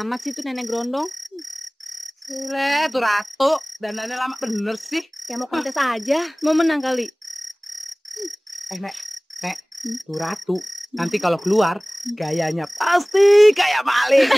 amat sih tuh nenek grondong. Gile, tuh ratu. Dandannya lama bener sih. Kayak mau kontes aja, mau menang kali. Eh, Nek. Nek, tuh ratu. Nanti kalau keluar, gayanya pasti kayak maling.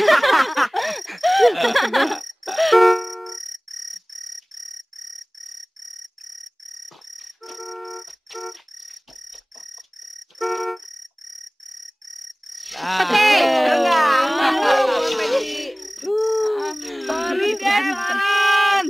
Pete. Deh, kemarin.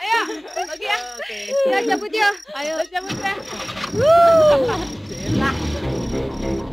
Ayo, bagi ya. Ya cabut ya. Ayo cabut deh.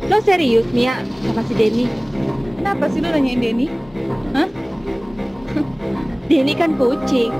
Lo serius Mia sama si Denny? Kenapa sih lu nanyain Denny? Denny kan kucing.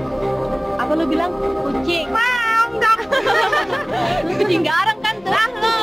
Apa lu bilang? Kucing. Mau dong. kucing garang kan tuh. Lah lo.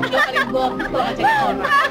Lu paling bohong kalau ngecekin orang.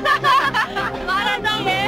Marah dong ya.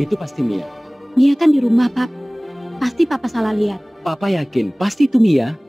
Itu pasti Mia. Mia kan di rumah, Pap. Pasti Papa salah lihat. Papa yakin pasti itu Mia.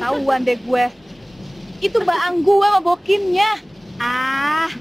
Tahuan deh gue. Itu baang gue sama bokinnya. Ah,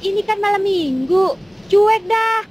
ini kan malam minggu. Cuek dah.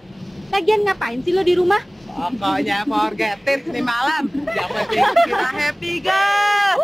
Lagian ngapain sih lo di rumah? Pokoknya forget it nih malam. Yang penting kita happy, guys.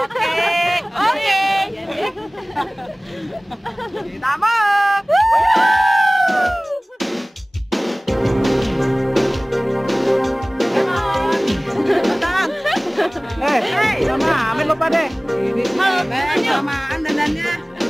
Oke. Oke. Kita mau. Eh, hey, sama amin lupa deh. Ini Nek, samaan dandannya.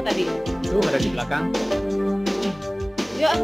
Denny nggak tadi? Tuh ada di belakang. Yuk.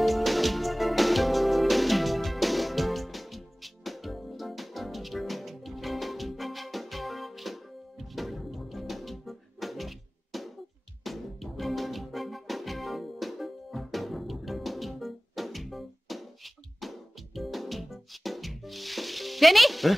Denny! Hah?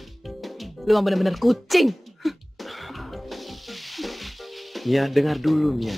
Lu emang bener-bener kucing. Mia, dengar dulu Mia.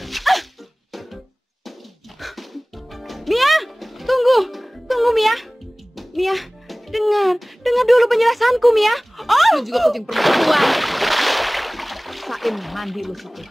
Mandi lu situ.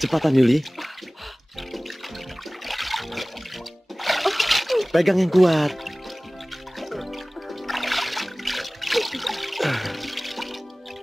Cepatan Yuli. Pegang yang kuat.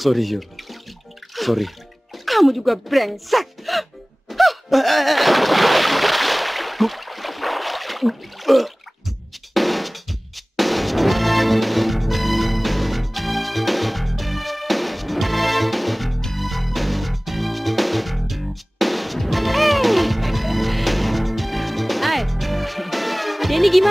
Sorry Yul. Sorry. Kamu juga brengsek.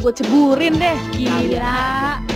Gue ceburin deh. Gila. Sana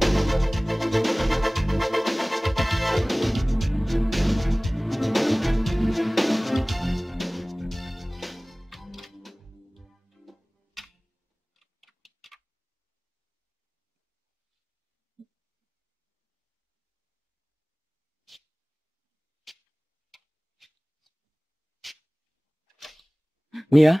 Mia?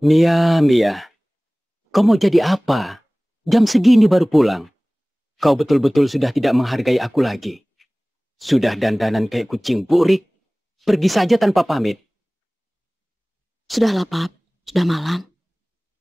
Mia, Mia. Kau mau jadi apa? Jam segini baru pulang. Kau betul-betul sudah tidak menghargai aku lagi. Sudah dandanan kayak kucing burik. Pergi saja tanpa pamit. Sudahlah, Pap. Sudah malam.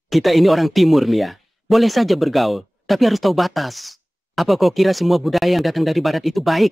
Kita ini orang timur, Mia. Boleh saja bergaul, tapi harus tahu batas. Apa kau kira semua budaya yang datang dari barat itu baik?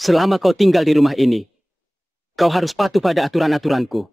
Selama kau tinggal di rumah ini, kau harus patuh pada aturan-aturanku.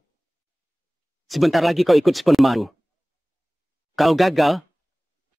Sebentar lagi kau ikut Spon Maru. Kalau gagal,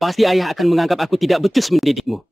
pasti ayah akan menganggap aku tidak becus mendidikmu.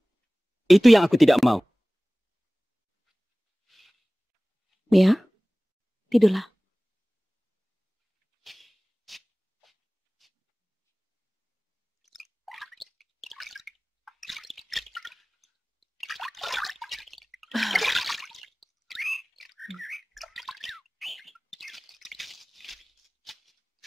Itu yang aku tidak mau. Mia, tidurlah.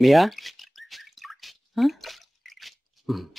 Mia? Hah? Hmm.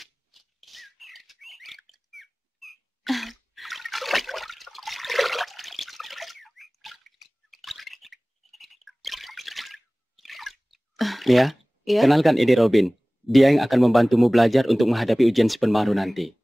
Mia, Iya? kenalkan ini Robin. Dia yang akan membantumu belajar untuk menghadapi ujian Spenmaru nanti.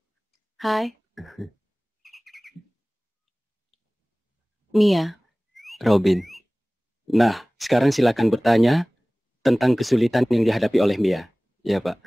Hai. Mia, Robin. Nah, sekarang silakan bertanya tentang kesulitan yang dihadapi oleh Mia. Ya, Pak.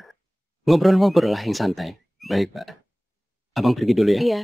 Ngobrol-ngobrol lah yang santai. Baik, Pak. Abang pergi dulu ya. iya.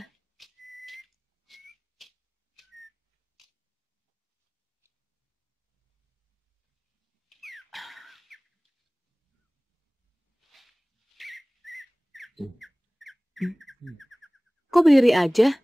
Kok berdiri aja?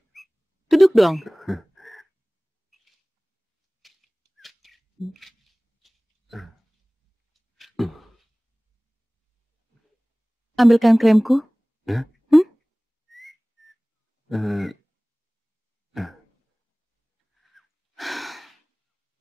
Duduk dong. Ambilkan kremku. Eh, eh.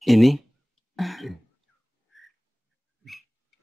Ini?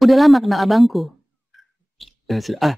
Udah lama kenal abangku. Sudah- ah,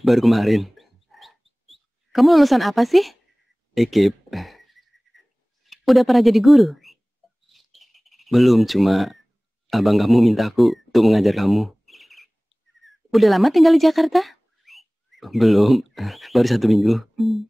baru kemarin. Kamu lulusan apa sih? Ekip. Udah pernah jadi guru? Belum, cuma abang kamu minta aku untuk mengajar kamu. Udah lama tinggal di Jakarta? Belum, baru satu minggu. Hmm.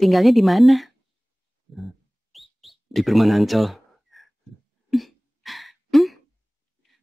Tinggalnya di mana? Di Perumahan Ancol.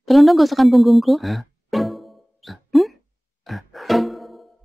Tolong dong gosokkan punggungku.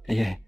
Iya.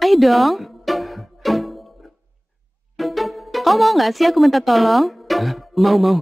Ayo dong. Kau mau nggak sih aku minta tolong? Mau, mau.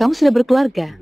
Kamu sudah berkeluarga?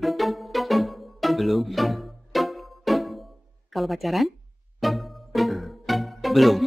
Belum, Kalau pacaran? belum.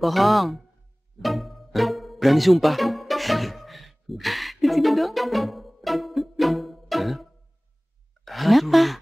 Bohong. Berani sumpah. Di sini dong. Aduh. Kenapa?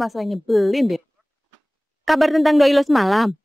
Masalah nyebelin deh. Kabar tentang doi lo semalam?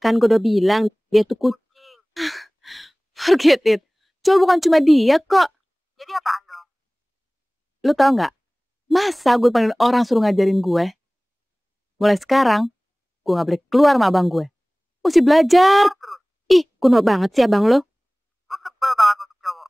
Kan gue udah bilang dia tuh kucing. Forget it. Coba bukan cuma dia kok. Jadi apaan dong? Lu tau nggak? Masa gue panggil orang suruh ngajarin gue? Mulai sekarang, gue nggak boleh keluar sama abang gue. Mesti belajar. Ih, kuno banget sih abang lo. Gue sebel banget untuk cowok.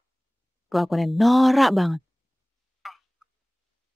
Kelakuannya norak banget.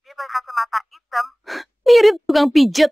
Dia pakai kacamata. Mirip tukang pijet.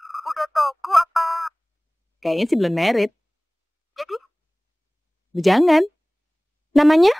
Udah toku apa? Kayaknya sih belum merit. Jadi? Bujangan. Namanya?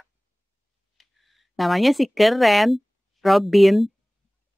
Namanya sih keren. Robin.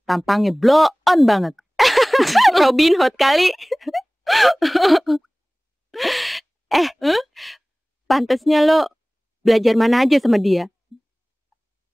Tampangnya blow on banget. Robin Hood kali. eh, pantasnya lo belajar mana aja sama dia.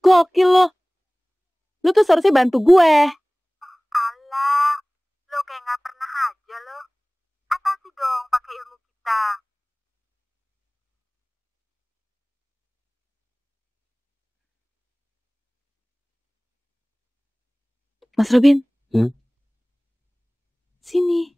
Gokil loh. Lu tuh seharusnya bantu gue. Kayak nggak pernah aja lo. Apa sih dong pakai ilmu kita? Mas Robin. Hmm? Sini.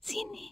Sini.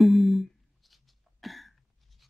Hmm,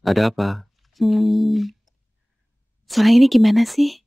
Ada apa? hmm. Soalnya ini gimana sih?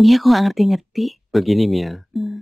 Mia kok gak ngerti-ngerti? Begini Mia. Hmm.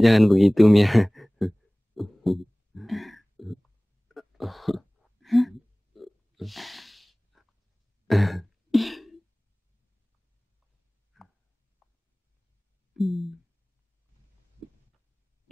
Jangan begitu Mia.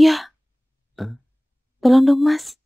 Ya. Tolong dong, Mas.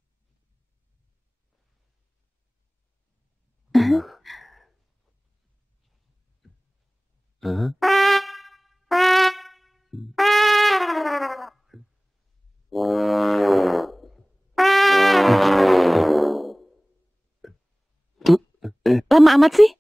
Lama amat sih?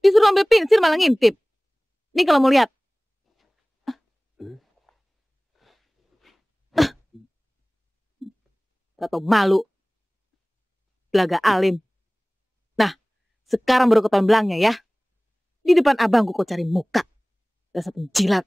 Disuruh ambil pinsir malah ngintip. Nih kalau mau lihat. Gak tau malu. Belaga alim. Nah, sekarang baru ketahuan belangnya ya. Di depan abangku kau cari muka. Dasar penjilat.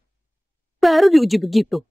Baru diuji begitu.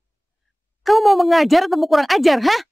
Kamu mau mengajar atau mau kurang ajar, hah?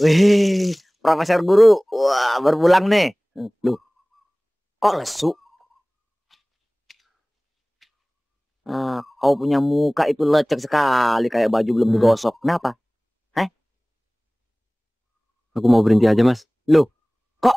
Wih, Profesor Guru, wah berpulang nih. Loh, kok lesu? Ah, kau punya muka itu lecek sekali kayak baju belum Hmm. digosok. Kenapa? Aku mau berhenti aja Mas. Loh, kok?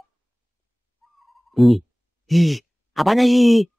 Ini Ih, apanya sih?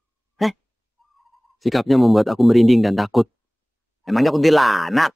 sikapnya membuat aku merinding dan takut. Emangnya kuntilanak?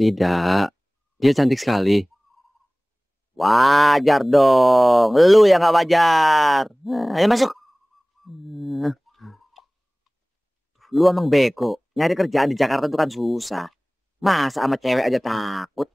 Tidak. Dia cantik sekali. Wajar dong. Lu yang gak wajar. Ah, Ayo masuk. Hmm. Lu emang beko. Nyari kerjaan di Jakarta itu kan susah. Masa sama cewek aja takut?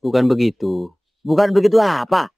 Bukan begitu. Bukan begitu apa?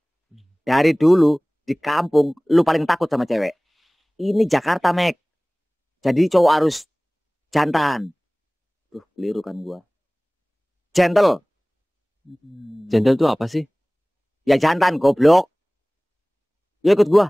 Dari dulu di kampung lu paling takut sama cewek. Ini Jakarta, Mek. Jadi cowok harus jantan. Tuh, keliru kan gua. Gentle. Gentle itu apa sih? Ya jantan, goblok. Yuk ikut gua.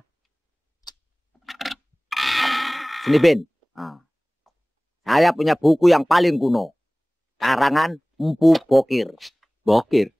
Sini, Ben. Ah. Saya punya buku yang paling kuno. Karangan Empu Bokir. Bokir.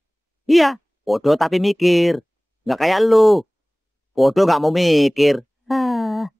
Iya, bodoh tapi mikir. Nggak kayak lu. Bodoh nggak mau mikir. Ah.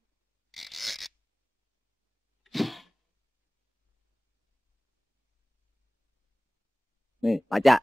Nih, baca.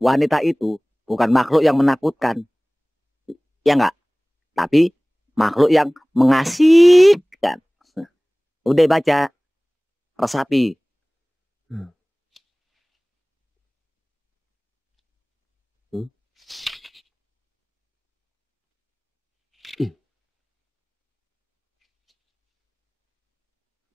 Wanita itu bukan makhluk yang menakutkan. Ya nggak? Tapi makhluk yang mengasihkan. Udah baca, resapi.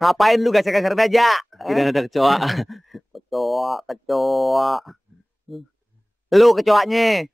Ngapain lu geser-geser meja? Tidak ada kecoa. Kecoa, kecoa. Lu kecoanya.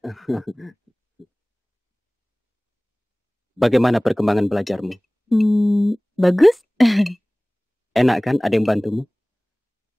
Bagaimana perkembangan belajarmu? Hmm, bagus. Enak kan ada yang bantumu?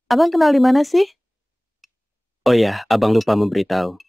Abang kenal di mana sih? Oh ya, abang lupa memberitahu.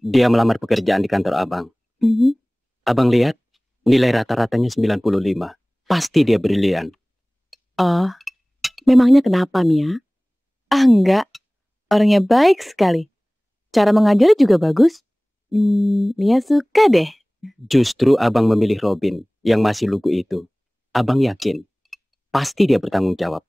Dia melamar pekerjaan di kantor abang. Mhm. Abang lihat, nilai rata-ratanya 95. Pasti dia brilian. Oh, memangnya kenapa, Mia? Ah, enggak. Orangnya baik sekali. Cara mengajar juga bagus. Hmm, Mia suka deh. Justru abang memilih Robin yang masih lugu itu. Abang yakin, pasti dia bertanggung jawab.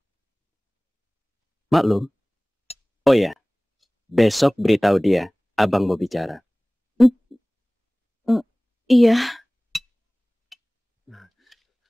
Maklum. Oh ya, besok beritahu dia, abang mau bicara. Iya.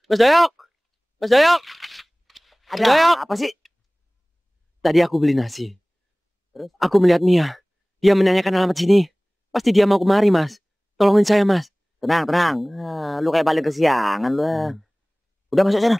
Mas Dayok! Mas Dayok! Ada Dayok. apa sih? Tadi aku beli nasi. Terus aku melihat Mia. Dia menanyakan alamat sini. Pasti dia mau kemari, Mas. Tolongin saya, Mas. Tenang, tenang. Ah, lu kayak balik kesiangan lu. ah. Udah masuk sana.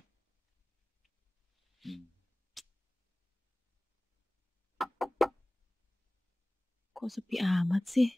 Kok sepi amat sih?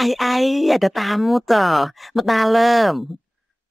Ai, ai, ada tamu toh. Malam.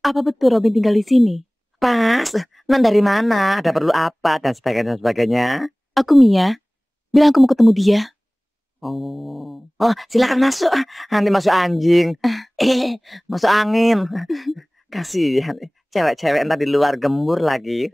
Apa betul Robin tinggal di sini? Pas. Nan dari mana? Ada perlu apa dan sebagainya dan sebagainya. Aku Mia. Bilang aku mau ketemu dia. Oh. Oh, silakan masuk. Nanti masuk anjing. Eh, masuk angin. Kasihan. Cewek-cewek entar di luar gembur lagi.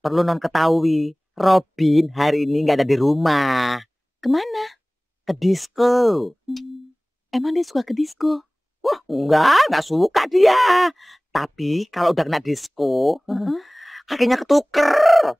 Perlu non ketahui. Robin hari ini nggak ada di rumah. Ke mana? Ke disco. Hmm, Emang dia suka ke disco? Wah, enggak, enggak suka dia. Tapi kalau udah kena disco, Heeh. kakinya ketuker.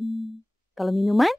Hmm, Kalau minuman?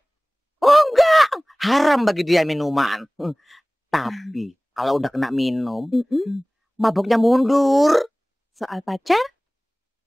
Oh enggak, haram bagi dia minuman. Hmm, Tapi kalau udah kena minum, Mm-mm. mabuknya mundur. Soal pacar?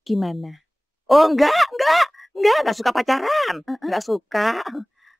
Gimana? Oh enggak, enggak, enggak, enggak suka pacaran. Uh-uh. Enggak suka.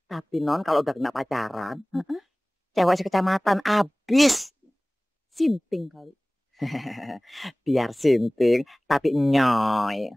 Tapi non kalau udah kena pacaran, Uh-uh. cewek sekecamatan abis. Sinting kali. Biar sinting, tapi nyoy.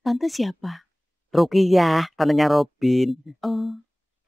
Tante siapa? Rukiah, tantenya Robin. Oh,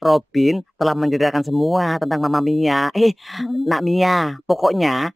Robin telah menceritakan semua tentang Mama Mia. Eh, mm. Nak Mia, pokoknya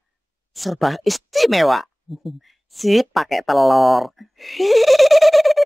serba istimewa. Si pakai telur.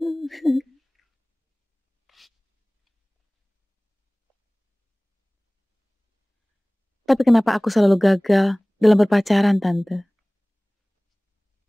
tapi kenapa aku selalu gagal dalam berpacaran, Tante?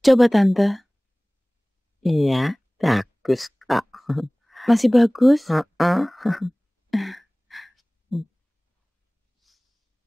Coba, Tante. Iya, bagus kak. Masih bagus? Heeh.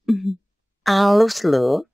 Mhm. Halus loh.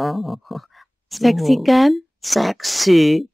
Oh. Seksi kan? Seksi.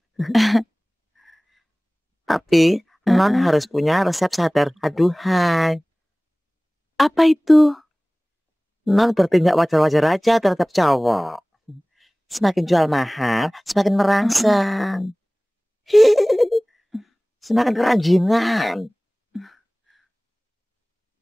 Tapi non Uh-uh. harus punya resep sadar. Aduhai. Apa itu? Non bertindak wajar-wajar aja terhadap cowok. Semakin jual mahal, semakin merangsang. Semakin keranjingan.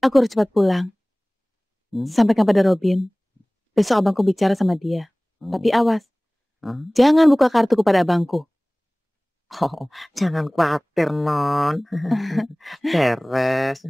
Aku harus cepat pulang. Hmm? Sampaikan pada Robin. Besok abangku bicara sama dia. Tapi awas, Hmm? jangan buka kartuku pada abangku. Oh, jangan khawatir non. Beres.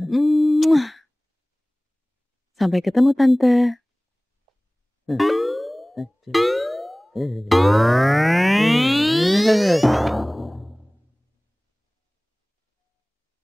Sampai ketemu, Tante.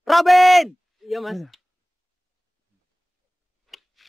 Robin! Iya, Mas.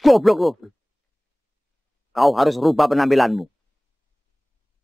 Goblok lu. Kau harus rubah penampilanmu.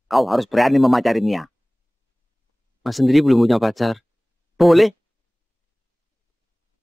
Kau harus berani memacari Mia. Mas sendiri belum punya pacar. Boleh.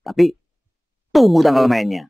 Tapi tunggu tanggal mainnya.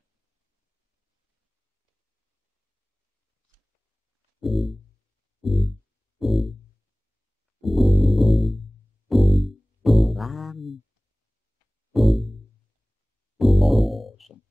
Kosong.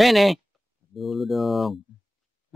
Sini. Dulu dong.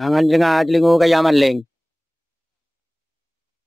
Jangan dengar telingu kayak maling.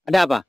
Ada apa?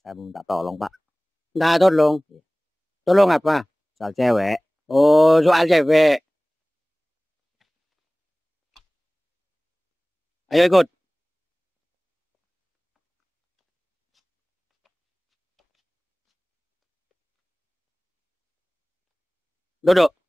Saya minta tolong, Pak. Nggak tolong. Tolong apa? Soal cewek. Oh, soal cewek. Ayo ikut. Duduk.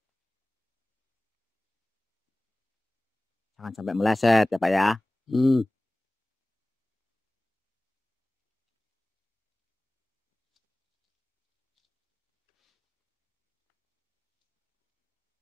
Jangan sampai meleset ya, Pak ya. Hmm.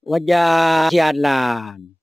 Wajah sialan.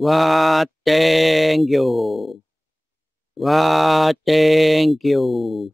Wah, thank you. Wah, thank you.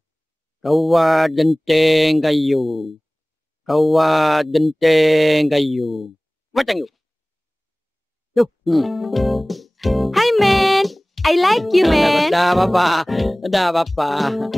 Kawat genteng kayu. Kawat genteng kayu. What thank you? Yo. Hmm. Hai men, I like you men. Ada apa-apa. Ada apa-apa.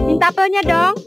Minta apelnya dong.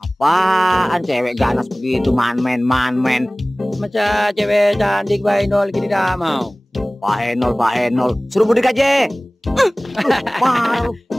Apaan cewek ganas begitu, man-man, man-man. Masa cewek cantik baik nol gini dah mau. Pak Enol, Pak Enol. Suruh mudik aja.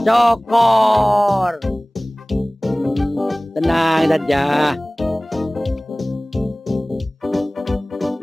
Cokor. Tenang saja.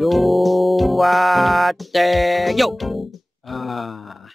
Yuwate. Yuk. Ah.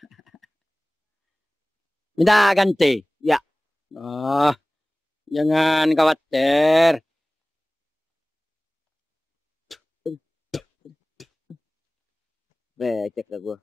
Minta ganti. Ya. Oh, jangan khawatir. Becek lah gua.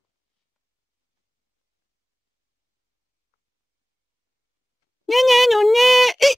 Nyenye nyonye. Ih.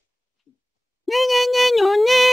Nyenye nyonye.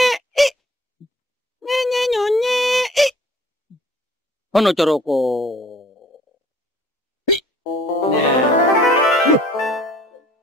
Ih. Nyenye nyonye. Ih. Ono coroko.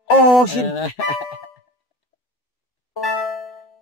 Oh, shit.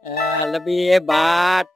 Eh, lebih hebat.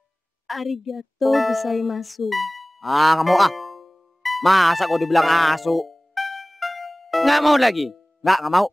Arigato gozaimasu. Ah, mau ah. Masa kau dibilang asu? Nggak mau lagi. Nggak, nggak mau.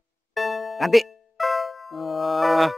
Ganti. Ah.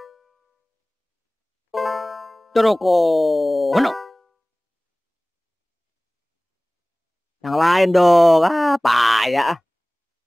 Coroko. Ono. Yang lain dong. Payah. ah.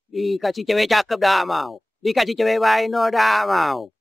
Dikasih cewek cakep dah mau. Dikasih cewek waino dah mau.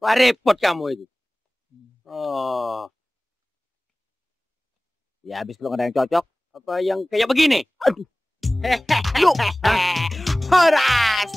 Wah repot kamu itu. Oh, Ya, habis lu nggak ada yang cocok. Apa yang kayak begini? Yuk. Horas.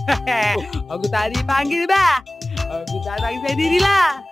Aku tadi panggil bah. Aku datang sendirilah.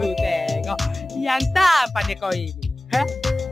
Lu tengok yang tampannya kau ini.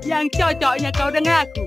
Yang cocoknya kau dengan aku.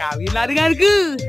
Kawinlah denganku.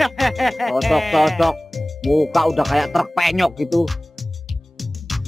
Cocok, cocok. Muka udah kayak truk penyok gitu.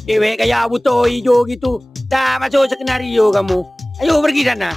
Cewek kayak buto hijau gitu. Dah masuk skenario kamu. Ayo pergi sana.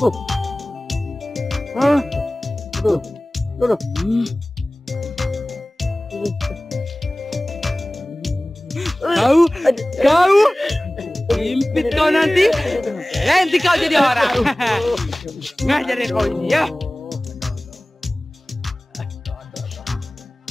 Hah? Tuh. Tuh. Kau, kau, impit kau nanti. Nanti kau jadi orang. Ngajarin kau ini ya.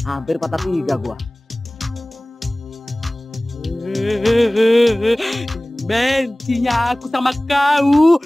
Hampir patah tiga gua. Bencinya aku sama kau.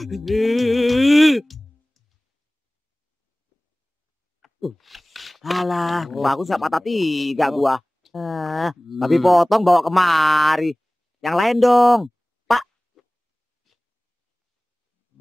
Alah, bagus nggak patah tiga gua. Ah, tapi Hmm. potong bawa kemari. Yang lain dong.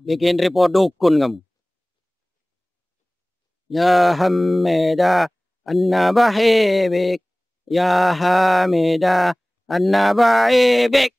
bikin report dukun kamu. Ya Hamida Anna Bahibik Ya Hamida Anna Bahibik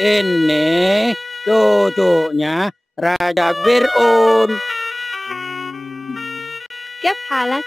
Ini cucunya Raja Fir'aun. كيف حالك؟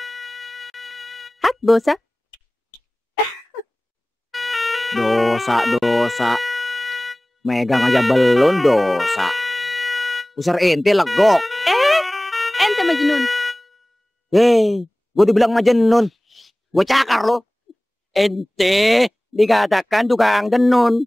هات بوسة Dosa, dosa. Megang aja belum dosa. Usar ente legok. أنت مجنون Hei, gue dibilang majenun. Gue cakar lo. Ente dikatakan tukang denun.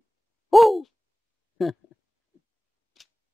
Uh.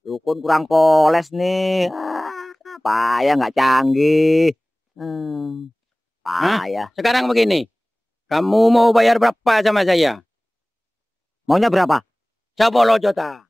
Dukun kurang poles nih. Ah, payah nggak canggih. Hmm, payah. Sekarang begini, kamu mau bayar berapa sama saya? Maunya berapa? 10 juta.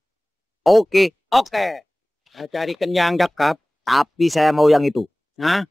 Oke, Oke. Saya carikan yang cakep. tapi saya mau yang itu. Hah?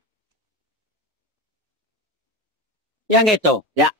Yang itu? Ya.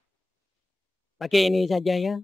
Pakai ini saja ya.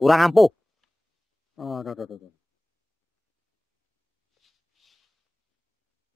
Kurang ampuh. Oh, tuh, tuh, tuh,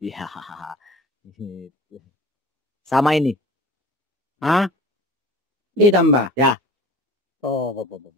Ya. Sama ini. Hah? Ditambah? Ya. Oh, oh, oh, oh.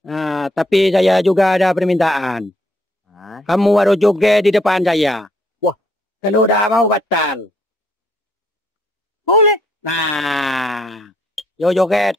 Nah, tapi saya juga ada permintaan. Hah? Kamu harus joget di depan saya. Wah. Kalau udah mau batal. Boleh. Nah, yo joget.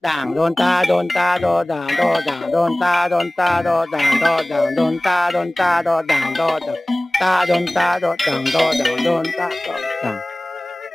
Dang don ta don ta do dang do dang don ta don ta do dang do dang don ta don ta do dang do dang ta don ta do dang do dang don ta do dang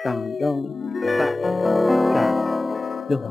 dang don ta dang. Duh.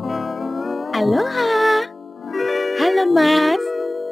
Aloha. Halo Mas.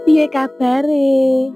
Piye kabare?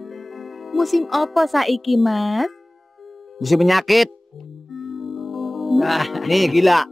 Musim apa saiki, Mas? Musim penyakit. Ah, Nih gila.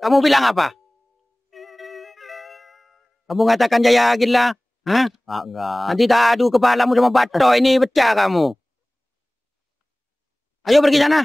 Kamu bilang apa? Kamu ngatakan jaya gila? Ah, enggak. Nanti tak adu kepalamu sama bato ini pecah kamu. Ayo pergi sana.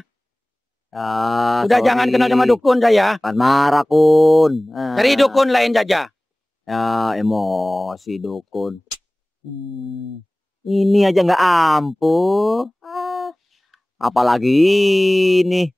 Ah, Udah jangan kenal sama sorry. dukun saya. Kan marah kun. Ah. Cari dukun lain saja. Ya emosi dukun. Hmm, ini aja nggak ampuh. Ah, apalagi ini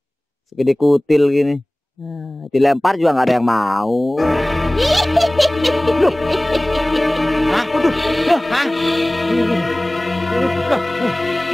segede kutil gini. Ah, dilempar juga nggak ada yang mau. Loh. Hah? Waduh. Loh, Hah? Loh.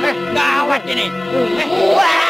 Eh, gawat ini. Eh, wah.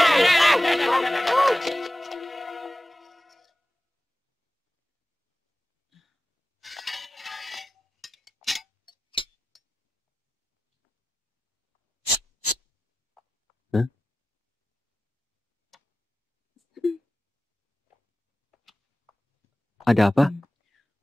Ada apa?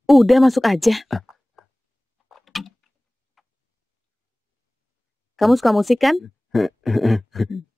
Udah masuk aja. Kamu suka musik kan?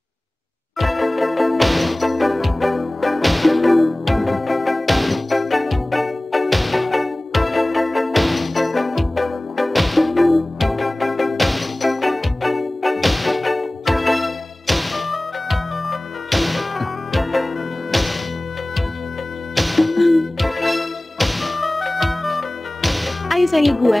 Sayangi gue.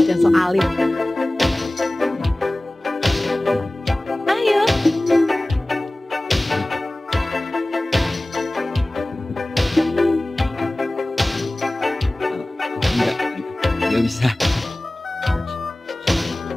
Jangan so alim. Ayo. Enggak, enggak bisa.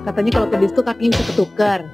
Katanya kalau pedis tuh kakinya bisa ketukar.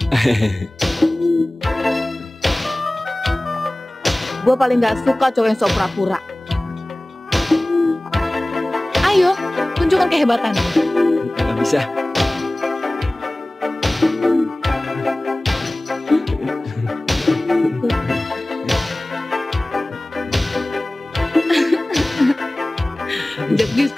gue paling gak suka cowok yang sok pura-pura. Tunjukkan kehebatan. Enggak bisa.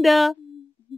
Bandel.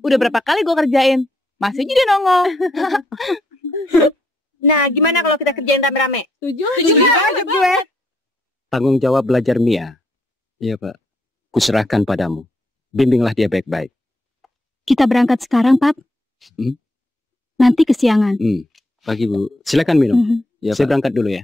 Udah berapa kali gue kerjain. Masih aja dia nongol. Nah gimana kalau kita kerjain rame-rame? Setuju Setuju gue. Tanggung jawab belajar Mia. Iya, Pak. kuserahkan padamu. Bimbinglah dia baik-baik. Kita berangkat sekarang, Pap. Hmm? Nanti kesiangan. Hmm. Pagi Bu. Silakan minum. Mhm. Ya, Saya Pak. berangkat dulu ya.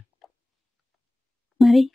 Mari.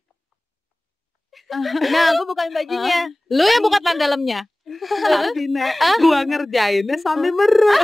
Nah, aku bukain bajunya. Lu yang buka tan dalamnya. Tapi nek, gua ngerjainnya sambil merem.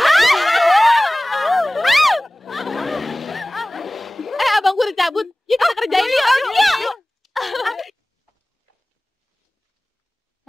Eh, abang gue udah cabut. Yuk kita kerjain yuk. Yuk. yuk.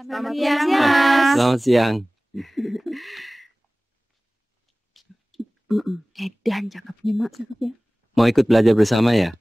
Selamat siang, Mas. Mas. Selamat siang. Edan cakepnya, Mak. Cakepnya. Mau ikut belajar bersama ya?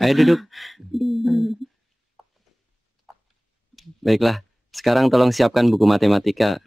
Ayo duduk. Baiklah. Sekarang tolong siapkan buku matematika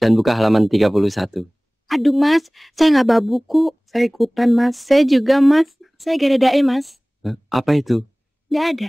dan buka halaman 31. Aduh, Mas. Saya nggak bawa buku. Saya ikutan, Mas. Saya juga, Mas. Saya gak ada dae, Mas. Hah? Apa itu? Nggak ada.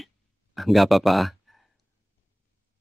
Enggak apa-apa.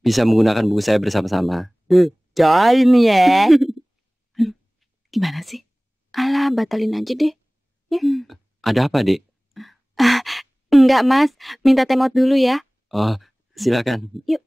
Bisa menggunakan buku saya bersama-sama. Join ya. Gimana sih? Alah, batalin aja deh. Ada apa, Dik? Enggak, Mas. Minta temot dulu ya. Oh, silakan. Yuk.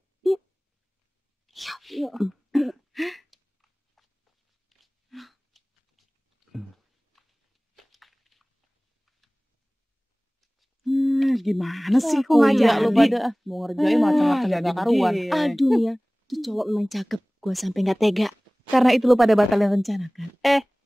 Hmm, gimana sih kok lu jadi? pada ah, mau ngerjain macam-macam jadi gak karuan. Aduh, Mia. Tuh cowok memang cakep. Gua sampai nggak tega. Karena itu lu pada batalin rencana kan.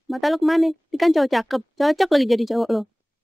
Mata lu ke mana? Ini kan cowok cakep. Cocok lagi jadi cowok lo.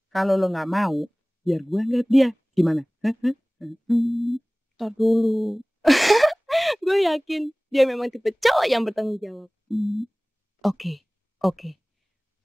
Kalau lo nggak mau, biar gua ngeliat dia. Gimana? Hmm, tar dulu. gue yakin dia memang tipe cowok yang bertanggung jawab. Hmm, Oke, oke.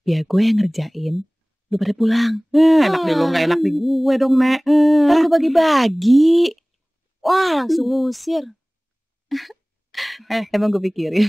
Biar gue yang ngerjain, lu pada pulang. Eh, enak di lo nggak enak di gue dong, Nek. Eh. Ntar gue bagi-bagi. Wah, langsung ngusir. Eh, emang gue pikirin.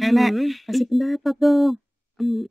Eh, Nek, kasih pendapat dong. Hmm.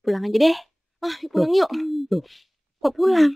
Pulang aja deh. Ah, yuk pulang yuk. Loh. Kok pulang?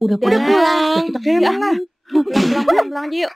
Udah Udah pulang. pulang. Ya, kita ke mana lah. Pulang, pulang, pulang, pulang aja yuk.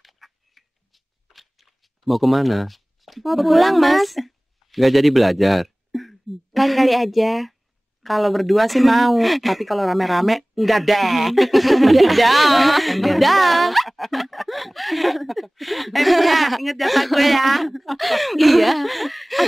Mau ke mana? Mau pulang, Mas. Nggak jadi belajar. Lain kali aja. Kalau berdua sih mau, tapi kalau rame-rame enggak deh. Dah. Dah. Eh, Mia, inget jatah gue ya. Iya.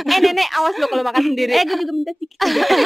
Eh, Nenek, awas lo kalau makan sendiri. Eh, gue juga minta sedikit.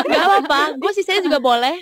Gak apa-apa. Gue sih saya juga boleh.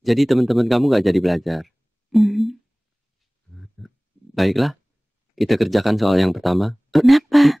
Jadi teman-teman kamu nggak jadi belajar. Baiklah, kita kerjakan soal yang pertama. Kenapa?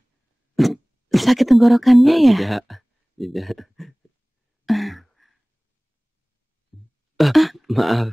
Sakit tenggorokannya Eh, ya? Tidak, tidak. Ah, maaf.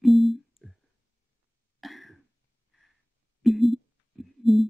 Hmm. Hmm. Hmm.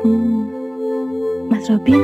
Hmm. Mas Robin,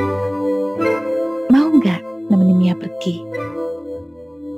mau nggak nemenin Mia pergi?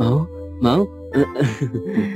Mau? Mau?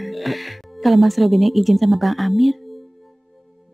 Kalau Mas Robin yang izin sama Bang Amir,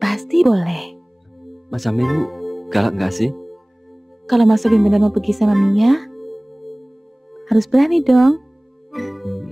pasti boleh. Mas Amir galak nggak sih? Kalau Mas Robin benar mau pergi sama Mia, harus berani dong. Hmm.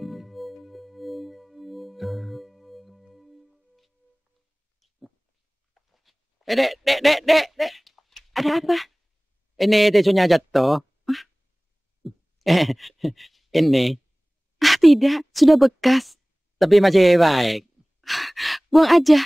Eh, dek, dek, dek, dek, dek. Ada apa? Ini tisunya jatuh. Eh, ini. Ah, tidak. Sudah bekas. Tapi masih baik. Buang aja.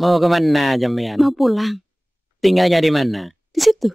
Mau ke mana Jamian? Mau pulang. Tinggalnya di mana? Di situ.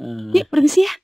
Eh, Yuk, permisi ya.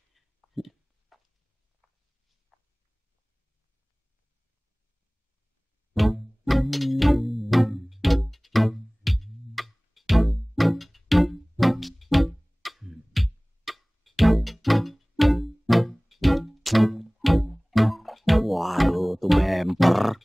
Waduh, tuh bemper.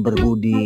Baru berbudil.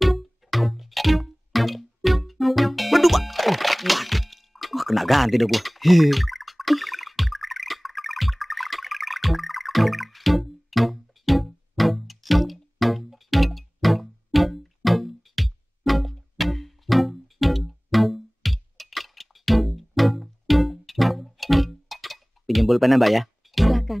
Pulpennya mbak ya. Silakan.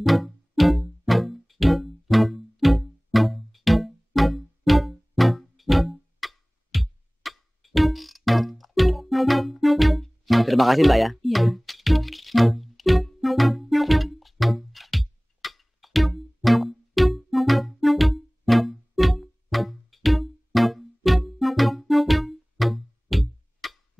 Terima kasih mbak ya. Iya.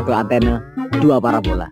Satu antena, dua parabola.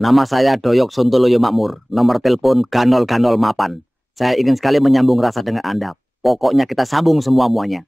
Nama saya Doyok Sontoloyo Makmur, nomor telepon Ganol Ganol Mapan. Saya ingin sekali menyambung rasa dengan Anda. Pokoknya kita sambung semua-muanya.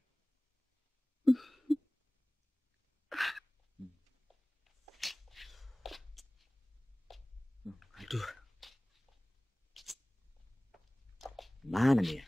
Mana nih ya?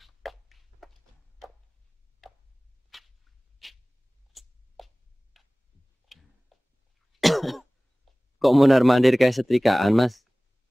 Kok mondar mandir kayak setrikaan, Mas?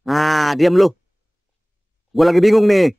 Ah, diam lu. Gue lagi bingung nih.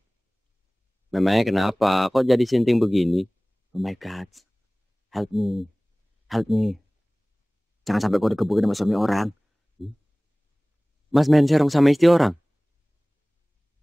Memangnya kenapa? Kok jadi sinting begini? Oh my god. Help me. Help me. Jangan sampai gue digebukin sama suami orang. Mas main serong sama istri orang?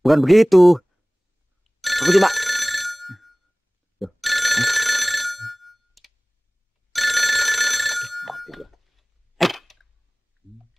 Bukan begitu. Aku gua.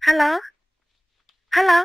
Halo? Halo?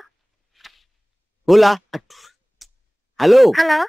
Hula. Aduh. Halo. Halo?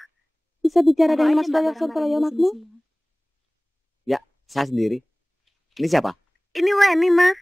Bisa bicara dengan Mas Doyok Sontoloyo Makmur? Saya sendiri. Ini siapa? Ini Weni, Mas.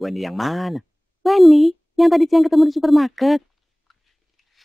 Wendy yang mana? Weni, yang tadi siang ketemu di supermarket.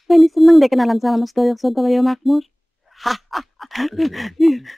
Weni seneng deh kenalan sama Mas Doyok Sontoloyo Makmur.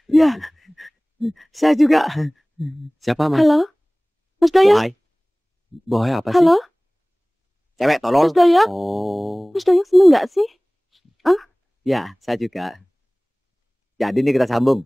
Ya. Saya juga. Siapa, Mas? Halo? Mas Doyok? Why? Boy apa sih? Halo? Cewek Mas tolol. Doyok? Oh. Mas Doyok seneng gak sih? Ya, saya juga. Jadi ini kita sambung.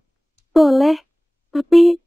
Boleh. Tapi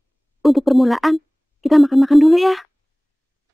untuk permulaan kita makan-makan dulu ya.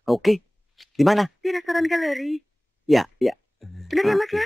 Oke. Di mana? Di restoran galeri. Ya, ya. Benar ya, Mas? Ya.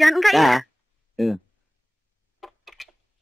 Jangan enggak ya? Ya.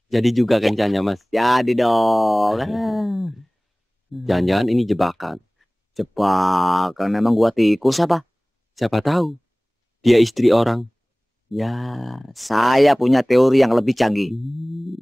Jadi juga kencannya, Mas. Jadi dong. Jangan-jangan ini jebakan. Cepat. Kan emang gua tikus apa? Siapa tahu? Dia istri orang. Ya, saya punya teori yang lebih canggih.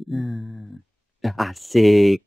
Hmm. Asik.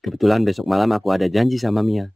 Kebetulan besok malam aku ada janji sama Mia.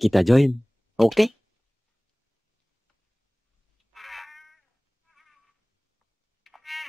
Kita join. Oke.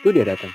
Tuh dia datang.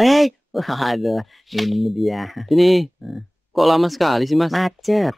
Eh, aduh, ini dia. Ini kok lama sekali sih, Mas? Macet.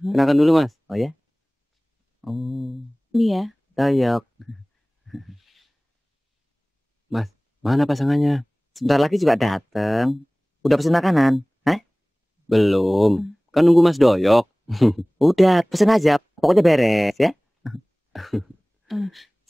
Kenakan dulu, Mas. Oh, Nih ya. Doyok. Mana pasangannya? Sebentar lagi juga datang. Udah pesen makanan? Belum. Kan nunggu Mas Doyok. Udah, pesen aja. Pokoknya beres ya.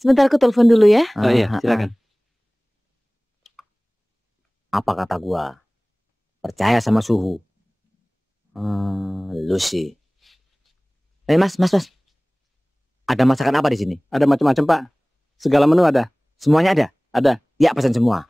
Sebentar aku telepon dulu ya. Oh iya, Ah, ah, silakan. ah. Apa kata gua? Percaya sama suhu. Hmm, lu sih. Eh, Mas, Mas, Mas. Ada masakan apa di sini? Ada macam-macam, Pak. Segala menu ada. Semuanya ada? Ada. Ya, pesan semua.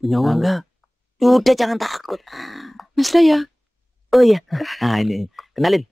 Punya uang Ah. nggak? Udah, jangan takut. Mas Doyok, Oh iya. Ah, ini. Kenalin.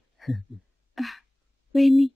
Weni.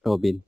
Robin.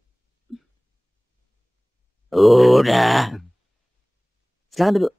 Udah. Silakan duduk.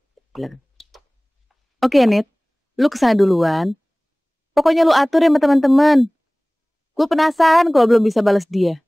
Oke, Nit. Lu ke sana duluan. Pokoknya lu atur ya sama teman-teman. Gue penasaran kalau belum bisa balas dia.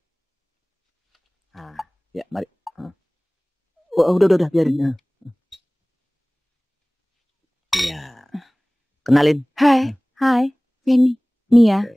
Ya, mari. Ah. Oh, udah, udah, udah, biarin. Ah. Iya. Kenalin. Hai, hai, Penny, Mia.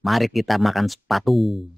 Mari kita makan sepatu.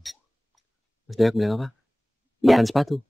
Mas Dayak bilang apa? Ya. Makan sepatu.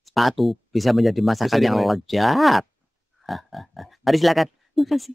Sepatu bisa menjadi masakan Bisa yang lezat. Mari silakan. Makasih.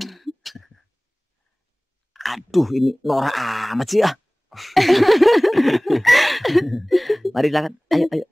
Aduh, ini norak amat sih ah. Mari silakan. Ayo, ayo.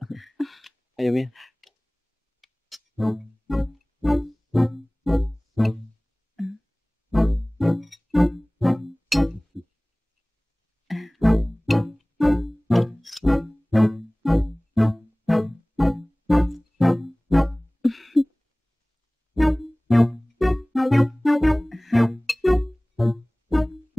Ayo Mia. Asik.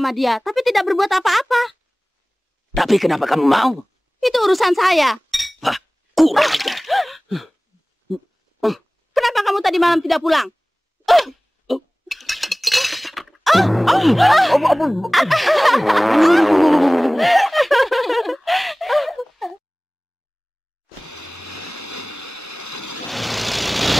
Sama dia, tapi tidak berbuat apa-apa. Tapi kenapa kamu mau? Itu urusan saya. Kurang ajar. Kenapa kamu tadi malam tidak pulang?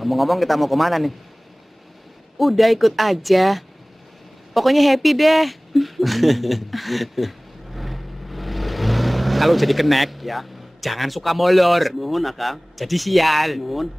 Ngomong-ngomong kita mau ke mana nih? Udah ikut aja. Pokoknya happy deh. Kalau jadi kenek, ya jangan suka molor. Mohon akang. Jadi sial. Mohon.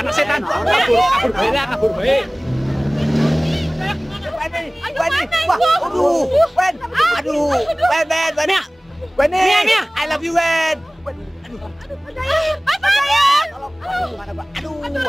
Anak setan, kabur, kabur baik lah, baik. Wah, aduh, Wen, aduh, Wen, Wen, Wen, Wen, Mia, Mia, I love you, Wen. Aduh, aduh,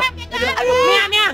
aduh, Mia, Mia,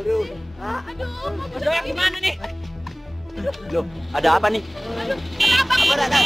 aduh, Mas Doyak gimana nih? Loh, ada apa nih? apa ada?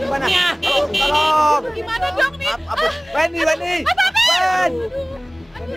Gimana? Tolong, tolong. Gimana dong nih? Apa, apa? Weni, Weni, Wen.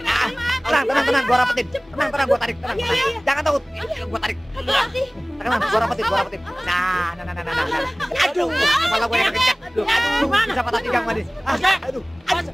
Ah, tenang, tenang, tenang, gua rapetin. Tenang, tenang, gua tarik, tenang, tenang. Jangan takut, gua tarik. Tenang, gua rapetin, gua rapetin. Nah, nah, nah, nah, nah, nah. Aduh, malah gua yang kencet. Aduh, bisa patah pinggang, Manis. Aduh, aduh, aduh,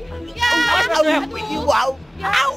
aduh, wow. Au,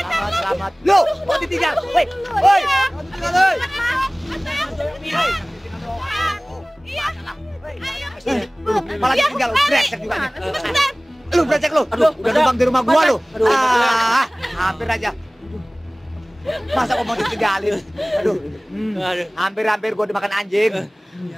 Selamat, selamat. Loh, mau ditinggal. Woi, woi, mau ditinggal, woi. Malah ditinggal, brengsek juga nih. Lu brengsek lu. Aduh, udah numpang di rumah gua lu. Ah, hampir aja. Masa gua mau ditinggalin? Aduh, hmm, hampir-hampir gua dimakan anjing.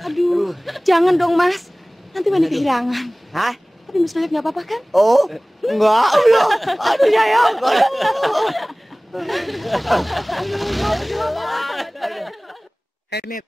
Aduh, jangan dong mas. Nanti Mani kehilangan. Hah? Tapi Mas Doyak nggak apa-apa kan? Oh, enggak. Aduh, aduh sayang. Ini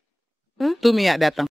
Hmm? tuh Mia datang.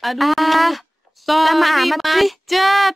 Aduh, Ah, sorry lama amat sih. macet.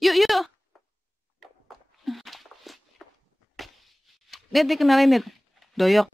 Yuk, yuk. Nit, nih kenalin Nit. Doyok.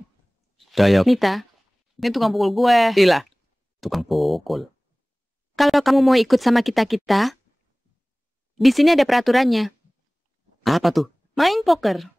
Dayok, Nita, Ini tukang pukul gue. Ila, tukang pukul. kalau kamu mau ikut sama kita-kita, di sini ada peraturannya. Apa tuh? Main poker.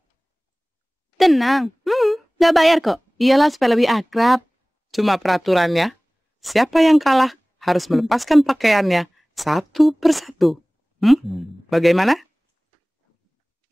Tenang, hmm, nggak bayar kok. Iyalah supaya lebih akrab. cuma peraturannya, siapa yang kalah harus melepaskan pakaiannya satu persatu. Hmm. Bagaimana?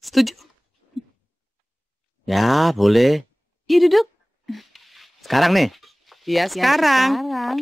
Setuju? Ya, boleh. Yuk duduk. Sekarang nih. Iya, Ya, sekarang. sekarang.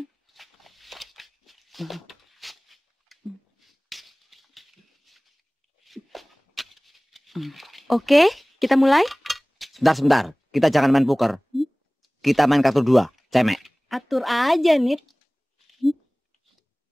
Oke, kita mulai. Sebentar, sebentar. Kita jangan main poker. Kita main kartu dua. Cemek. Atur aja, Nit.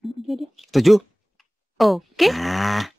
Udah deh. Setuju? Oke. Nah.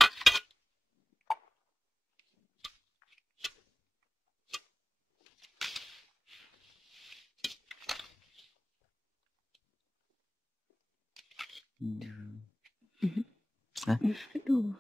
Aduh.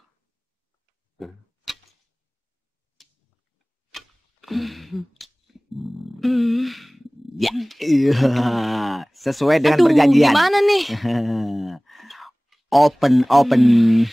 Hmm. Iya, sesuai dengan Aduh, perjanjian. gimana nih? open, open.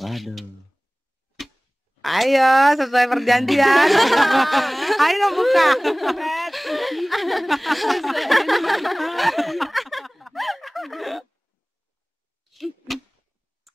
Waduh. Ayo, sesuai perjanjian. Ayo buka.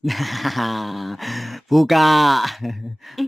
buka.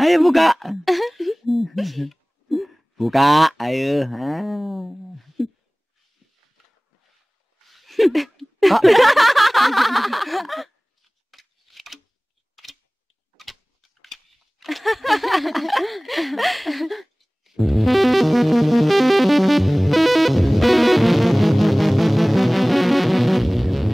Ayo buka. Buka, ayo. Ah. ไอ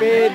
บิน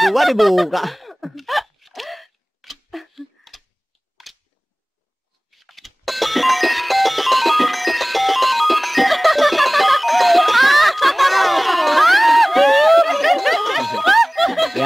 ดูว่าได้บูกอะ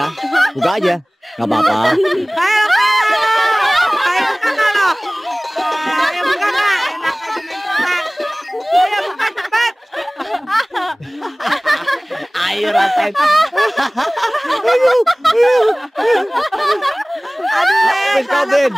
ya, buka aja. Gak apa-apa. Ayo, ayo buka lo. Ayo buka Kak. Enak aja main buka. Ayo buka cepat. Ayo rasain. Aduh, kau, Bin.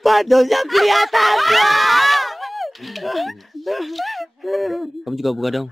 Padulnya kelihatan. Kamu juga buka dong.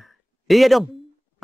Iya dong.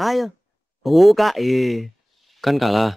Ayo. Buka, eh. Kan kalah.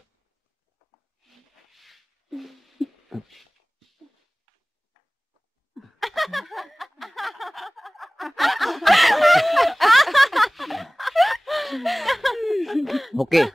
Oke.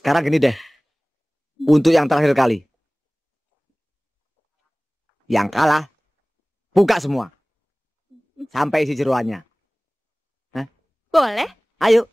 Sekarang gini deh. Untuk yang terakhir kali. Yang kalah, buka semua. Sampai isi jeruannya. Boleh? Ayo.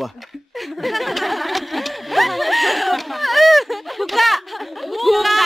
Gua. Buka! Buka!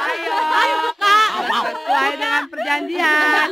Ayo, ayo buka. Sesuai dengan perjanjian.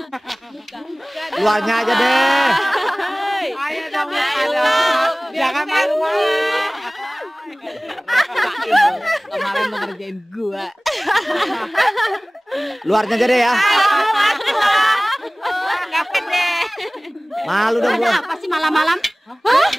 Luarnya aja deh. Ayo dong, ayo. Jangan malu-malu. Kemarin ngerjain gua. Luarnya aja deh ya. Deh. Malu dong gua. Ada apa sih malam-malam? Hah?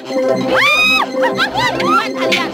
Kalian?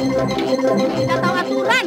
Tidak tahu aturan.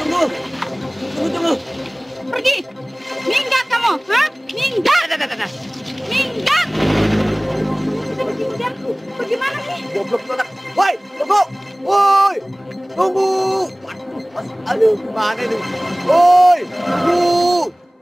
Tunggu. Tunggu, tunggu. Pergi. Minggat kamu. Hah? Minggat. Minggat. Kita minggat. Bagaimana sih? Goblok tuh anak. Woi, tunggu. Woi. Tunggu. Waduh, mas, aduh, gimana ini? Woi, tunggu.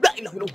Dah, ilah, ilah.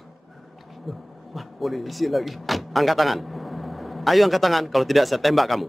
Wah, polisi lagi. Angkat tangan. Ayo angkat tangan, kalau tidak saya tembak kamu.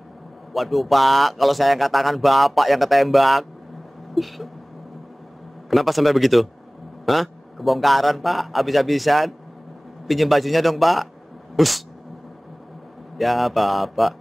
Waduh, Pak, kalau saya angkat tangan Bapak yang ketembak. Kenapa sampai begitu? Kebongkaran, Pak, habis-habisan. Pinjem bajunya dong, Pak. Bus, Ya, Bapak.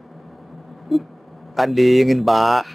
Kan dingin, Pak.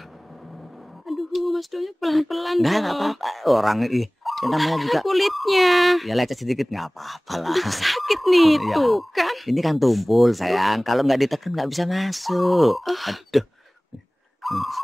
Aduh, Mas Donya pelan-pelan Nggak, dong. nggak apa-apa. Orang ih, yang namanya juga Kulitnya. ya lecet sedikit nggak apa-apa lah. Aduh, sakit nih Iya. tuh kan. Ini kan tumpul, sayang. Kalau nggak ditekan nggak bisa masuk. Aduh,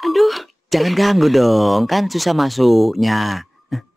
Aduh, jangan ganggu dong. Kan susah masuknya.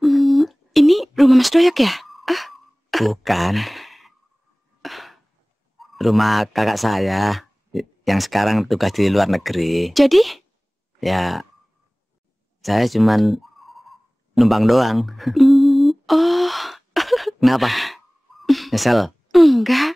hmm, ini rumah Mas Doyak ya? Bukan. Rumah kakak saya. yang sekarang tugas di luar negeri. Jadi? Ya, saya cuman numpang doang. Hmm, oh, Kenapa? Nyesel? enggak.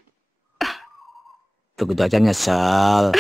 Begitu aja nyesel.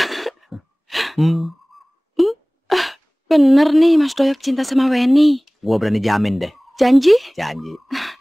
Hmm, Bener nih Mas Doyok cinta sama Weni. gua berani jamin deh, Janji? janji.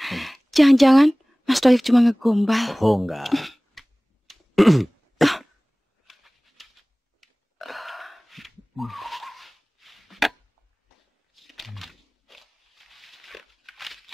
Jangan-jangan Mas Doyok cuma ngegombal. Oh enggak.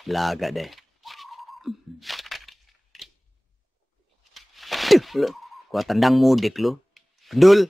Belaga deh. Lu, gua tendang mudik lu. Gendul.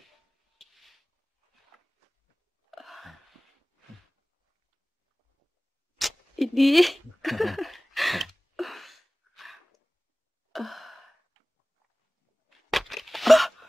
Ini.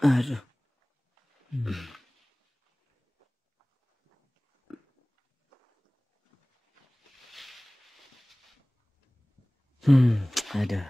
Aduh. Hmm, aduh.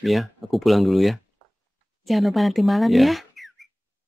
Mia, aku pulang dulu ya. Jangan lupa nanti malam Iya. ya.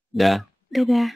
Dah. Dadah.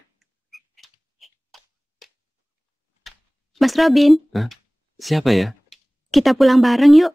Mas Robin, Siapa ya? kita pulang bareng yuk.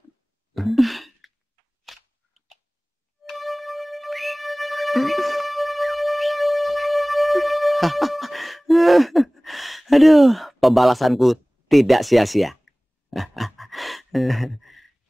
Aduh, pembalasanku tidak sia-sia.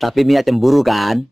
Tapi Mia cemburu kan?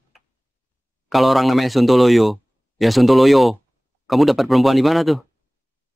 Kalau orang namanya Suntoloyo, ya Suntoloyo. Kamu dapat perempuan di mana tuh?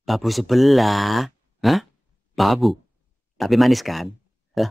Babu sebelah, Babu. tapi manis kan?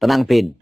Tenang, Bin.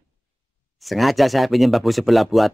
Sengaja saya pinjam babu sebelah buat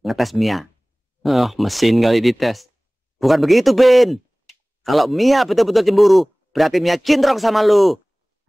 ngetes Mia. Oh, mesin kali dites. Bukan begitu, Bin. Kalau Mia betul-betul cemburu, berarti Mia cintrok sama lu.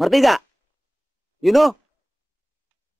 Ngerti gak? You know?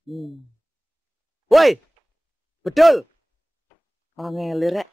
Hmm. Woi, betul. Oh, ngelir, Rek.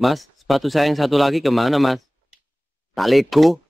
Mas, sepatu saya yang satu lagi ke mana, Mas? Tak lego,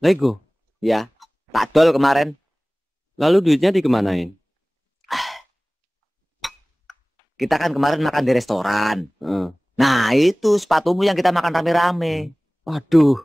Lego. ya. Tak dol kemarin. Lalu duitnya dikemanain? Kita kan kemarin makan di restoran. Eh. Nah, itu sepatumu yang kita makan rame-rame. Waduh.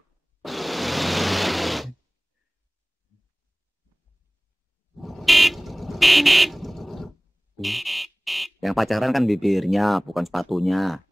Yang pacaran kan bibirnya, bukan sepatunya.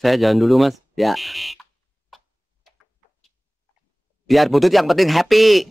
Saya jalan dulu, Mas. Biar butut yang penting happy.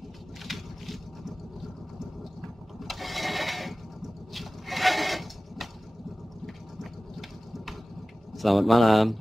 Selamat malam.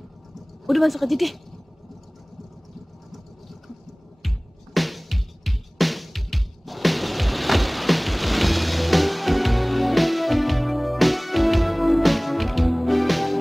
Udah masuk aja deh.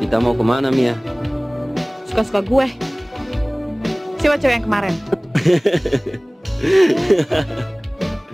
Kita mau ke mana, Mia? Suka-suka gue. Siapa cewek yang kemarin?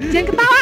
Jangan ketawa.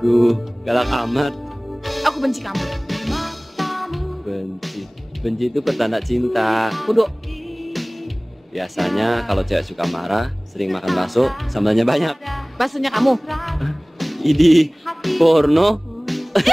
Aduh, galak amat. Aku benci kamu. Benci. Itu pertanda cinta. Bodoh. Biasanya kalau cewek suka marah, sering makan bakso, sambalnya banyak. Baksonya kamu. Idi, porno.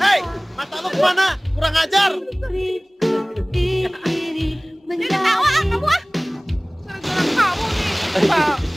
Hei, mata lu ke mana? Kurang ajar. Ketawa ah, kamu ah. Gara-gara kamu nih.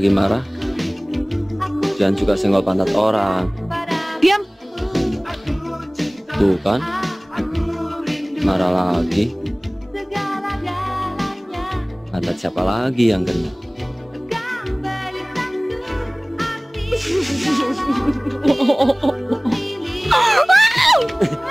Lagi marah, jangan juga senggol pantat orang. Diam. Tuh kan, marah lagi. Pantat siapa lagi yang kena?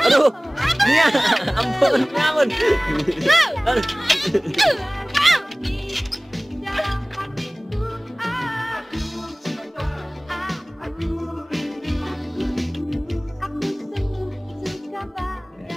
Aduh, ampun, ampun.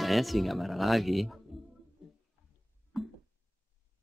Kayaknya sih nggak marah lagi.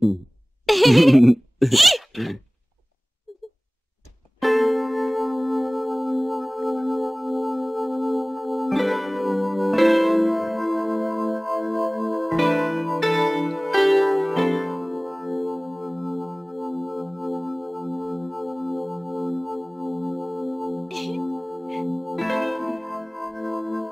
Hmm.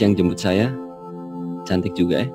yang jemput saya cantik juga ya.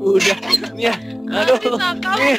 Udah, Mia. Aduh. Mia.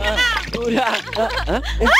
Ah, Udah. Ah, ah, eh.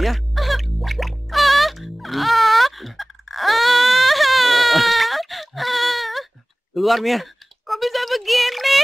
Mia. Keluar Mia. Kok bisa begini?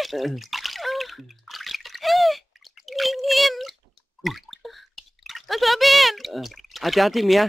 Eh, dingin. Mas Robin. Hati-hati Mia.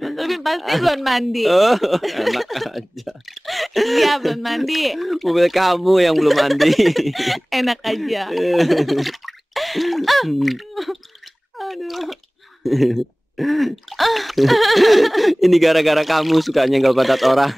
Robin pasti belum mandi. Oh, enak aja. Iya, belum mandi. Mobil kamu yang belum mandi. Enak aja. Hmm. Aduh. Ini gara-gara kamu suka nyenggol pantat orang.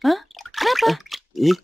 Hah? Kenapa? Ih.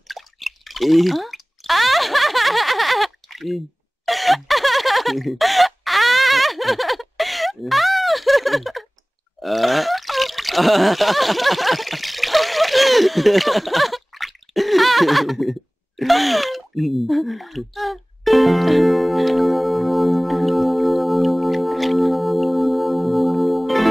Ih. Ih. Ah.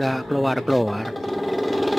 Nggak keluar-keluar.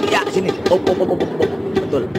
Ya, sini. Op, op, op, op, op. Betul.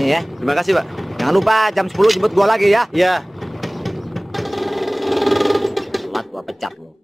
Nih ya. Terima kasih, Pak. Jangan lupa jam 10 jemput gua lagi ya. Ya. Telat gua pecat lo.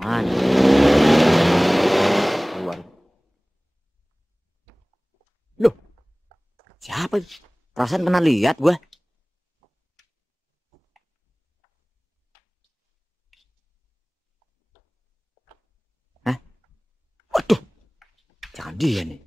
Mana? Keluar. Loh. Siapa? Perasaan pernah lihat gua. Jangan dia nih.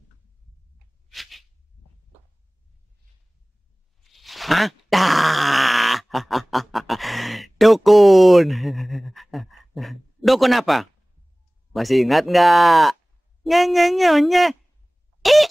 Hah? Ah. Dukun. Dukun apa? Masih ingat nggak? Nya nya nya nya. Ih.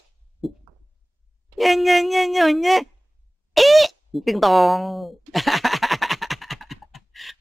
Nya nya nya nya nya. Ih. Ting tong.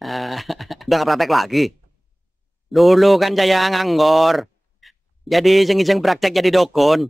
Ah, Udah nggak praktek lagi. Dulu kan saya nganggur. Jadi iseng-iseng praktek jadi dukun.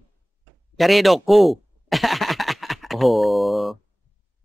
Cari doku. Oh.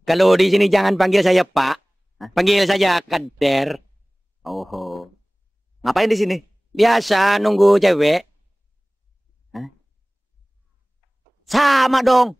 Kalau di sini jangan panggil saya Pak. Panggil saja Kader. Oh. Ngapain di sini? Biasa nunggu cewek. Sama dong.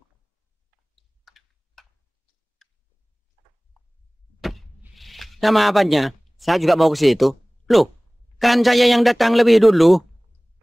Sama apanya? Saya juga mau ke situ. Loh, kan saya yang datang lebih dulu.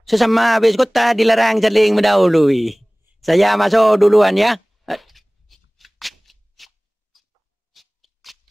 Sesama habis kota dilarang saling mendahului. Saya masuk duluan ya.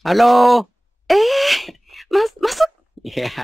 Halo. Eh, Mas, masuk. Ya.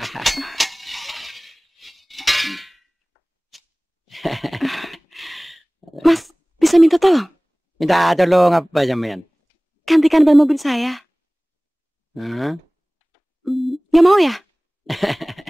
Mas, bisa minta tolong? Minta tolong apa sampean? Gantikan ban mobil saya. Hah? Hmm, ya mau ya?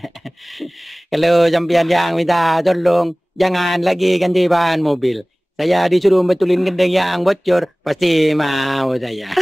Kalau sampean yang minta tolong, jangan lagi ganti ban mobil. Saya disuruh betulin gendeng yang bocor, pasti mau saya.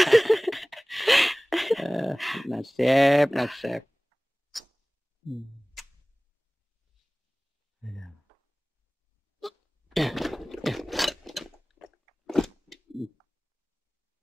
Eh, nasib, nasib.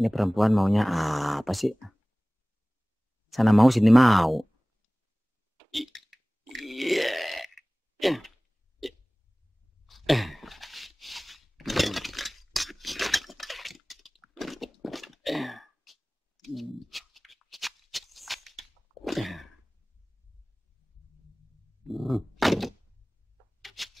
Ini perempuan maunya apa sih? Sana mau, sini mau.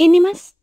Ini mas.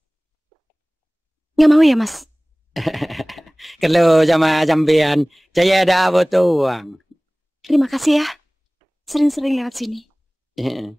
Nggak mau ya mas? Kalau sama sampean, saya ada butuh uang. Terima kasih ya. Sering-sering lewat sini.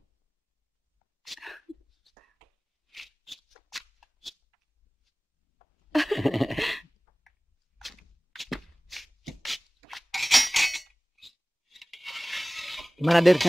Gimana, Der?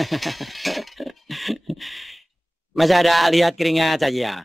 Masih ada lihat keringat saja.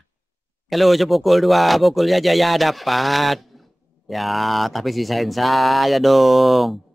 Kalau sepukul dua pukul aja ya dapat. Ya, tapi sisain saya dong.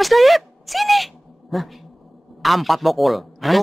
Mas Dayat, sini. Empat pokol. Hah?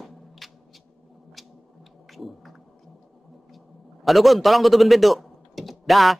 Aduh, Kun, tolong tutupin pintu. Dah.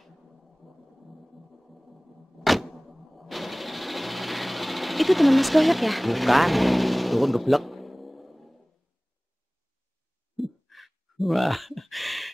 Itu teman Mas Doyat ya? Bukan. Tuh kan geblek. Wah,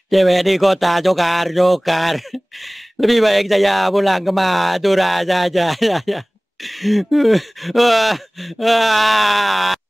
cewek di kota jokar-jokar. Lebih baik saya pulang ke Madura saja. Wah, wah.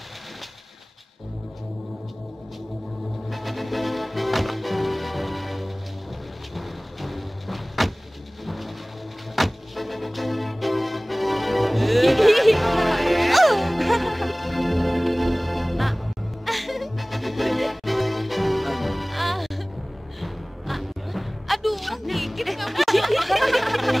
Lu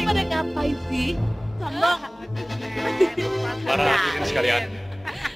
pada ngapain sih? Para hadirin sekalian,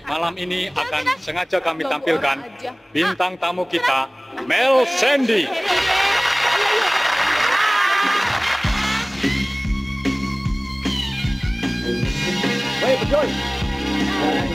malam ini akan sengaja kami tampilkan bintang tamu kita, Mel Sandy.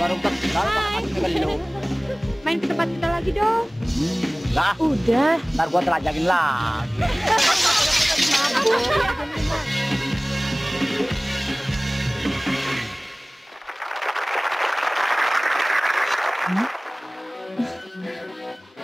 Warung ke dulu. Main ke tempat kita lagi dong. Lah, Udah. ntar gua telajangin lagi.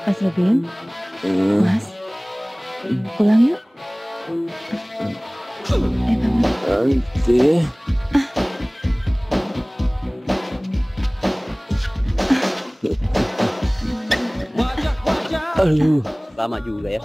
Mas Robin, Mas, pulang yuk. Eh, bangun. Nanti. Aduh, lama juga ya.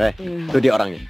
Eh, itu dia orangnya.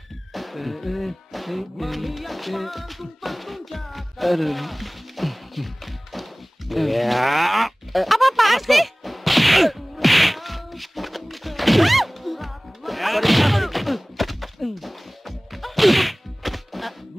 Ya. Apa-apaan sih?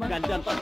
Gantian Pak,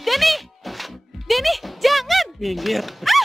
Denny! Denny, jangan! minggir. Robin!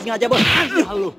Nggak sengaja bos. Halo.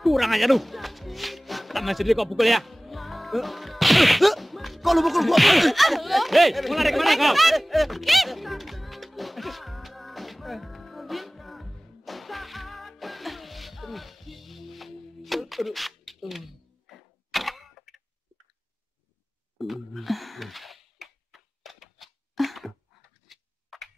Kurang aja lu. Tangan sendiri kau pukul ya. Kok lu pukul gua? Hei, mau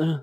Uh,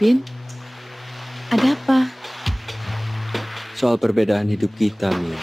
Robin? Ada apa? Soal perbedaan hidup kita, Mia.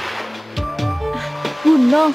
Bunuh.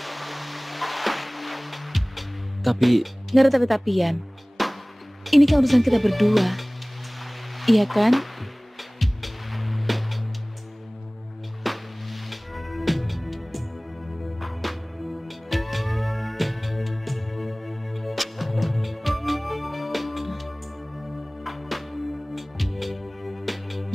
Tapi Nggak ada tapi-tapian. Ini kan urusan kita berdua. Iya kan?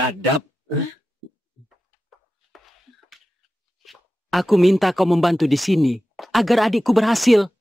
Biadab. Aku minta kau membantu di sini agar adikku berhasil,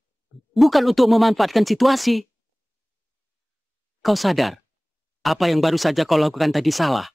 bukan untuk memanfaatkan situasi. Kau sadar apa yang baru saja kau lakukan tadi salah.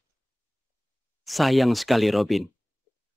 Sayang sekali, Robin.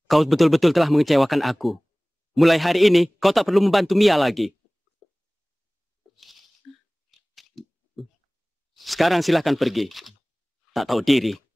Kau betul-betul telah mengecewakan aku. Mulai hari ini, kau tak perlu membantu Mia lagi. Sekarang silahkan pergi. Tak tahu diri.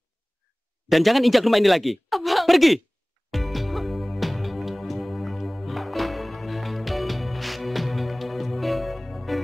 Dan jangan injak rumah ini lagi. Abang. Pergi.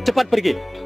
Cepat pergi.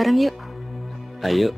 Bareng yuk. ayo.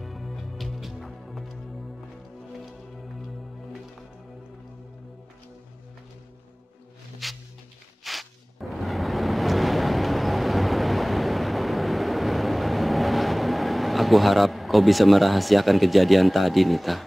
Aku harap kau bisa merahasiakan kejadian tadi, Nita.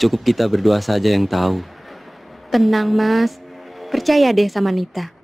Cukup kita berdua saja yang tahu. Tenang Mas, percaya deh sama Nita.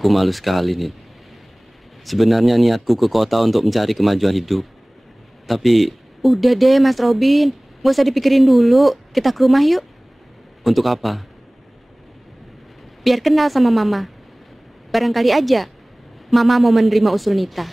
Aku malu sekali, Nit. Sebenarnya niatku ke kota untuk mencari kemajuan hidup. Tapi Udah deh Mas Robin, gak usah dipikirin dulu. Kita ke rumah yuk, untuk apa? biar kenal sama Mama. Barangkali aja, Mama mau menerima usul Nita.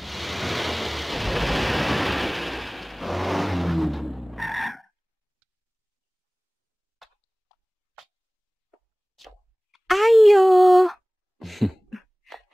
Ayo.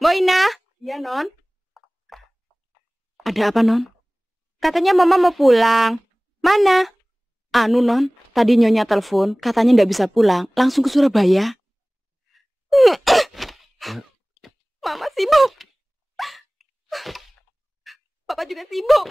Moina. Iya, Non. Ada apa, Non? Katanya Mama mau pulang. Mana? Anu, Non. Tadi Nyonya telepon, katanya ndak bisa pulang. Langsung ke Surabaya. Mama sibuk. Papa juga sibuk.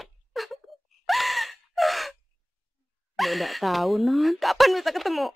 Ndak tahu, Non. Kapan bisa ketemu?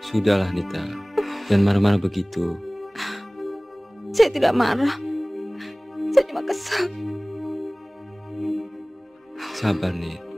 Sudahlah, Nita. Jangan marah-marah begitu. Saya tidak marah. Saya cuma kesal. Sabar, Nit.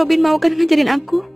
Robin mau kan ngajarin aku?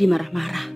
Tadi marah-marah.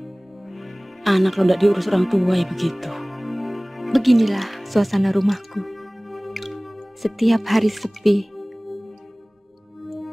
Anak lo ndak diurus orang tua ya begitu. Beginilah suasana rumahku. Setiap hari sepi.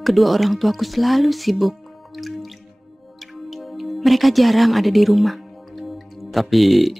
Kedua orang tuaku selalu sibuk. Mereka jarang ada di rumah. Tapi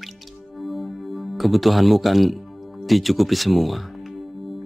kebutuhanmu kan dicukupi semua.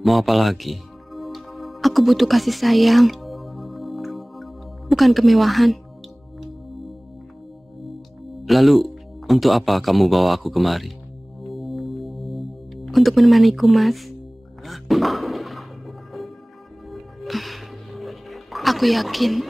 Mau apa lagi? Aku butuh kasih sayang. Bukan kemewahan. Lalu untuk apa kamu bawa aku kemari? Untuk menemaniku, Mas. Aku yakin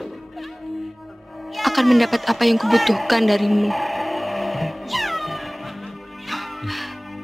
akan mendapat apa yang kubutuhkan darimu.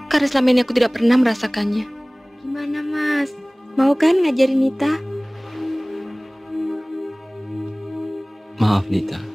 Karena selama ini aku tidak pernah merasakannya. Gimana, Mas? Mau kan ngajarin Nita? Maaf Nita.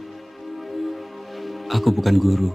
Bukan guru.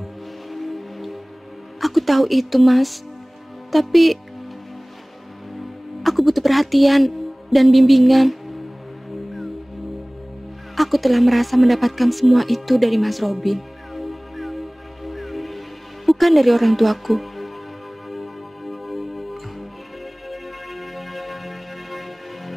Aku tahu itu, Mas. Tapi aku butuh perhatian dan bimbingan. Aku telah merasa mendapatkan semua itu dari Mas Robin. Bukan dari orang tuaku.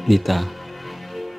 Nita,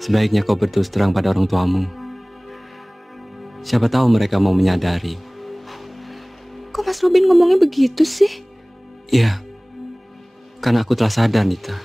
sebaiknya kau berterus terang pada orang tuamu. Siapa tahu mereka mau menyadari. Mas Robin ngomongnya begitu sih? Iya, karena aku telah sadar Nita.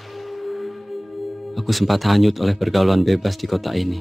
Aku sempat hanyut oleh pergaulan bebas di kota ini.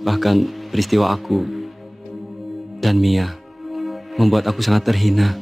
Bahkan peristiwa aku dan Mia membuat aku sangat terhina.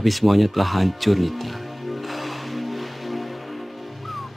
Tapi semuanya telah hancur, Nita.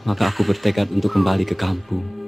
Maka aku bertekad untuk kembali ke kampung.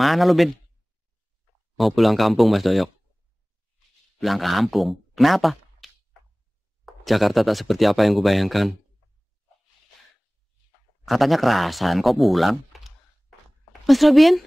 Ke mana lu, Bin? Mau pulang kampung, Mas Doyok. Pulang kampung? Kenapa? Jakarta tak seperti apa yang kubayangkan. Katanya kerasan, kok pulang? Mas Robin?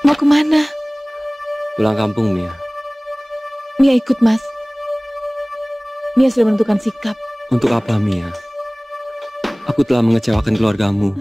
Mau ke mana? Pulang kampung, Mia. Mia ikut, Mas. Mia sudah menentukan sikap. Untuk apa, Mia? Aku telah mengecewakan keluargamu.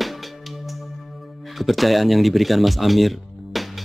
Kepercayaan yang diberikan Mas Amir,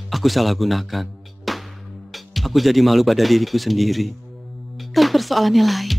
aku salah gunakan. Aku jadi malu pada diriku sendiri. Tapi persoalannya lain.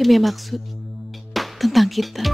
Yang Mia maksud tentang kita.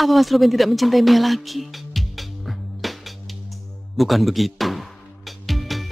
Apa Mas Robin tidak mencintai Mia lagi? Bukan begitu.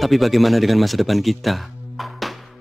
Tapi bagaimana dengan masa depan kita?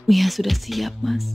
Mia sudah siap, Mas.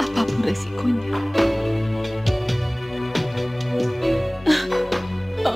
Apa pun resikonya.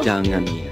Jangan, Mia.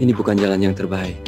Ini bukan jalan yang terbaik.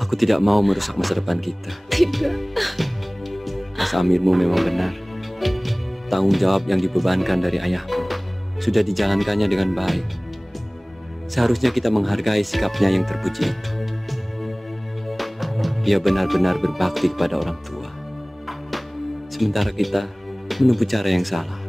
Aku tidak mau merusak masa depan kita. Tidak. Mas Amirmu memang benar. Tanggung jawab yang dibebankan dari ayahmu sudah dijalankannya dengan baik. Seharusnya kita menghargai sikapnya yang terpuji itu. Ia benar-benar berbakti kepada orang tua. Sementara kita menempuh cara yang salah.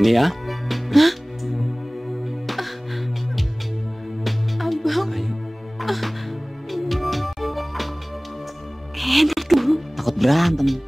Nia, Abang. Enak dulu. Takut berantem.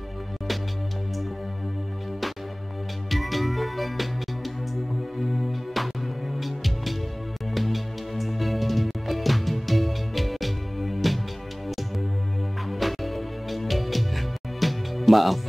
maaf.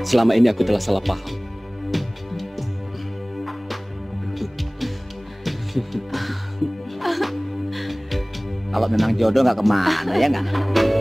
Selama ini aku telah salah paham. Kalau memang jodoh nggak ke mana ya nggak?